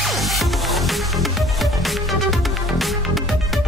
フフフフ。